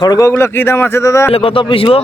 খড়গগুলো কি দাম আছে দাদা? কত পিসবো?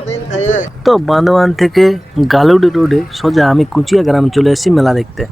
তো বান্দোয়ান থেকে গালুডি রোডে সোজা আমি কুচিয়া গ্রামে চলে এসেছি মেলা দেখতে।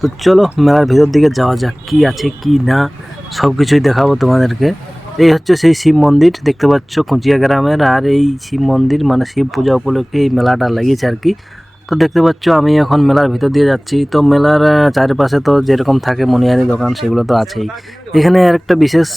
তো চলো মেলার ভেতর দিকে যাওয়া যাক কি আছে কি না সব কিছুই দেখাবো তোমাদেরকে। এই হচ্ছে সেই শিব মন্দির দেখতে পাচ্ছ কুচিয়া গ্রামের আর এই শিব মন্দির মানে শিব পূজা উপলক্ষে এই মেলাটা লাগিয়েছে আর কি। তো দেখতে পাচ্ছ আমি এখন মেলার ভিতর দিয়ে যাচ্ছি। তো মেলার চারিপাশে তো যেরকম থাকে মনিহারি দোকান সেগুলো তো আছেই। এখানে আর একটা বিশেষ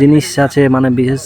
জিনিস আছে মানে বিশেষ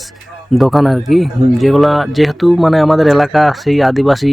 দোকান আর কি। যেগুলা যেহেতু মানে আমাদের এলাকা সেই আদিবাসী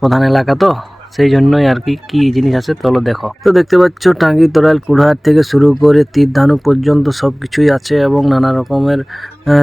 প্রধান এলাকা তো সেই জন্যই আর কি কি জিনিস আছে চলো দেখো। তো দেখতে পাচ্ছ টাঙ্গি তোরাল কুড়হাট থেকে শুরু করে তীর ধানুক পর্যন্ত সব কিছুই আছে এবং নানা রকমের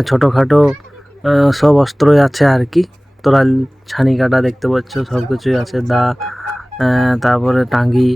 ছোটোখাটো সব অস্ত্রই আছে আর কি। তোরাল ছানি কাটা দেখতে পাচ্ছ সব কিছুই আছে দা তারপরে টাঙ্গি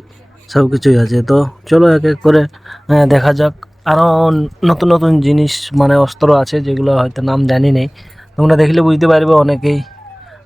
সব কিছুই আছে। তো চলো এক এক করে দেখা যাক আরও নতুন নতুন জিনিস মানে অস্ত্র আছে যেগুলো হয়তো নাম জানি নেই। তোমরা দেখলে বুঝতে পারবে অনেকেই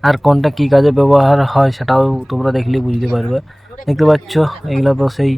আর কোনটা কী কাজে ব্যবহার হয় সেটাও তোমরা দেখলে বুঝতে পারবে। দেখতে পাচ্ছ, এগুলো তো সেই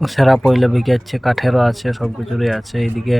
সেরা পয়লা যাচ্ছে কাঠেরও আছে, সব কিছুরই আছে। এইদিকে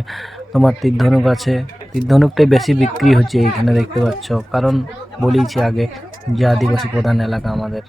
তোমার তীর ধনুক আছে। তীর ধনুকটাই বেশি বিক্রি হচ্ছে এইখানে দেখতে পাচ্ছ। কারণ বলেইছি আগে, যে আদিবাসী প্রধান এলাকা আমাদের।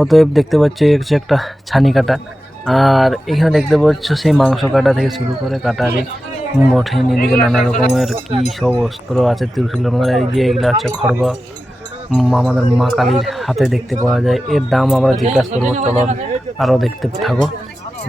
অতএব দেখতে পাচ্ছ হচ্ছে একটা ছানি কাটা। আর এখানে দেখতে পাচ্ছ সেই মাংস কাটা থেকে শুরু করে কাটারি মঠেন এদিকে নানা রকমের কি সব অস্ত্র আছে ত্রিশূল এই যে এগুলো হচ্ছে খড়গ। আমাদের মা কালীর হাতে দেখতে পাওয়া যায়। এর দাম আমরা জিজ্ঞাসা করব চলো আরও দেখতে থাকো।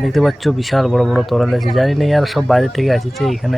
দেখতে পাচ্ছ বিশাল বড় বড় তরল আছে, জানি না আর সব বাইরে থেকে আসছে এখানে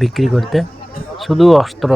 বিক্রি করতে। শুধু অস্ত্র,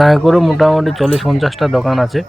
না করে মোটামুটি চল্লিশ পঞ্চাশটা দোকান আছে।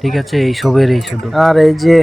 ঠিক আছে এইসবের এই শুধু। আর এই যে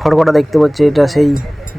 খড়গটা দেখতে পাচ্ছি, এটা সেই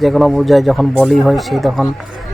যে কোনো পূজায় যখন বলি হয়, সেই তখন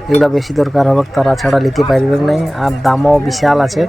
এগুলো বেশি দরকার হবে, তারা ছাড়া নিতে পারবে না আর দামও বিশাল আছে।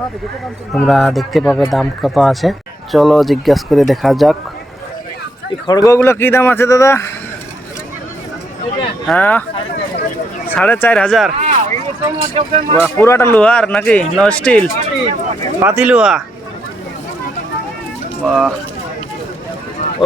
তোমরা দেখতে পাবে দাম কত আছে। চলো জিজ্ঞাসা করে দেখা যাক। এই খড়গগুলো কি দাম আছে দাদা? হ্যাঁ? সাড়ে চার হাজার। পুরাটা লোহার নাকি? ন স্টিল পাতি লোহা।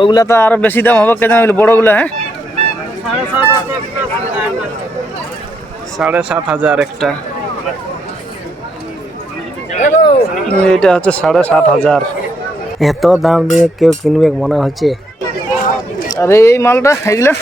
ওগুলা তো আরও বেশি দাম হবে, কেন বড়গুলো হ্যাঁ? সাড়ে সাত হাজার একটা। এটা হচ্ছে সাড়ে সাত হাজার। এত দাম দিয়ে কেউ কিনবে মনে হচ্ছে? আরে এই মালটা এগুলা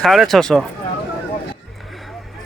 সাড়ে ছশো।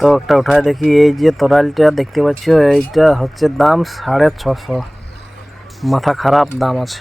তো একটা উঠায় দেখি, এই যে তরালটা দেখতে পাচ্ছ, এইটা হচ্ছে দাম সাড়ে ছশো। মাথা খারাপ দাম আছে।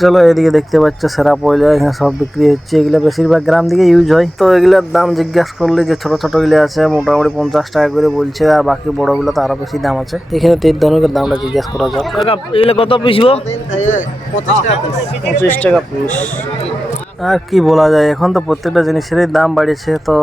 চলো এদিকে দেখতে পাচ্ছ সেরা পয়লা এখানে সব বিক্রি হচ্ছে। এগুলো বেশিরভাগ গ্রাম দিকে ইউজ হয়। তো এগুলোর দাম জিজ্ঞাসা করলে যে ছোট ছোটগুলো আছে মোটামুটি পঞ্চাশ টাকা করে বলছে আর বাকি বড় বড়গুলো তো আরও বেশি দাম আছে। এখানে তীর ধনুকের দামটা জিজ্ঞাসা করা যাক। এগুলো কত পিসবো পঁচিশ টাকা পিস আর কি বলা যায় এখন তো প্রত্যেকটা জিনিসেরই দাম বাড়িয়েছে তো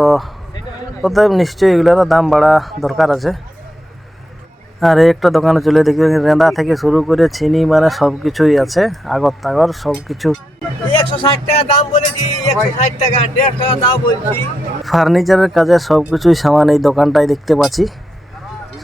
অতএব নিশ্চয়ই এগুলোরও দাম বাড়া দরকার আছে। আর এই একটা দোকানে চলে দেখবে রেঁদা থেকে শুরু করে চিনি মানে সব কিছুই আছে আগর তাগর সব কিছু ফার্নিচারের কাজে সব কিছুই সামান এই দোকানটায় দেখতে পাচ্ছি।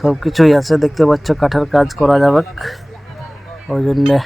সব কিছুই আছে দেখতে পাচ্ছ কাঠের কাজ করা যাবে। ওই জন্যে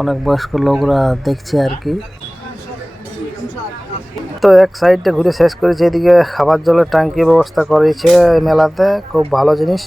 অনেক বয়স্ক লোকরা দেখছে আর কি। তো এক সাইডটা ঘুরে শেষ করেছে এদিকে খাবার জলের ট্যাঙ্কি ব্যবস্থা করেছে মেলাতে খুব ভালো জিনিস।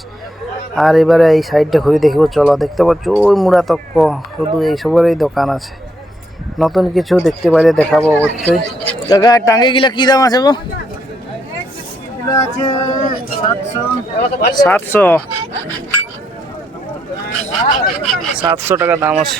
আর এবারে এই সাইডটা ঘুরে দেখব, চলো। দেখতে পাচ্ছ, ওই মুড়া তক্ক শুধু এইসবেরই দোকান আছে। নতুন কিছু দেখতে পাইলে দেখাবো অবশ্যই। কাকা টাঙ্গি গিলা কি দাম আছে গো? সাতশো। সাতশো টাকা দাম আছে।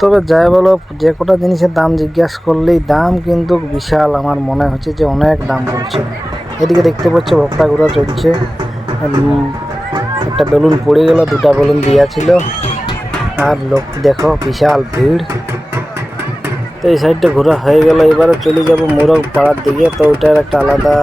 তবে যাই বলো, যে কটা জিনিসের দাম জিজ্ঞাসা করলেই দাম কিন্তু বিশাল। আমার মনে হচ্ছে যে অনেক দাম বলছে। এদিকে দেখতে পাচ্ছ ভক্তা ঘোরা চলছে একটা বেলুন পড়ে গেল, দুটা বেলুন দিয়া ছিল। আর লোক দেখো, বিশাল ভিড়। তো এই সাইডটা ঘোরা হয়ে গেল। এবারে চলে যাব মোরগ পাড়ার দিকে। তো ওটার একটা আলাদা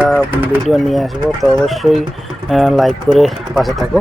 ভিডিও নিয়ে আসব। তো অবশ্যই লাইক করে পাশে থাকো।